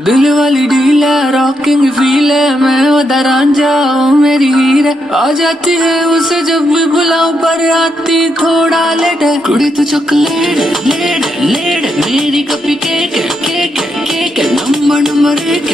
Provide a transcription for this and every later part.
दिल वाली डील है रॉकिंग फील है, मैं वदा रांझा ओ मेरी हीर है। आ जाती है उसे जब भी बुलाऊं, पर आती थोड़ा लेट है। कुड़ी, तू चॉकलेट लेट लेट मेरी कपी केक है केक है केक है नंबर नंबर एक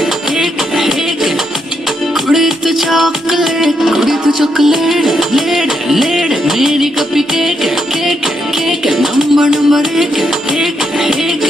चॉकलेट कुड़ी तू चॉकलेट लेट लेट मेरी कपी cake cake cake number number एक एक एक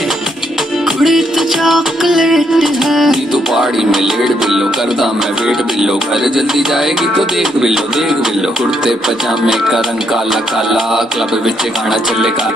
कुड़ी तू चॉकलेट है। तू पहाड़ी में लेट बिल्लो करदा, मैं वेट बिल्लो, घर जल्दी जाएगी तो देख बिल्लो देख बिल्लो, कुर्ते पजामे का रंग काला काला क्लब विच गाना चलेगा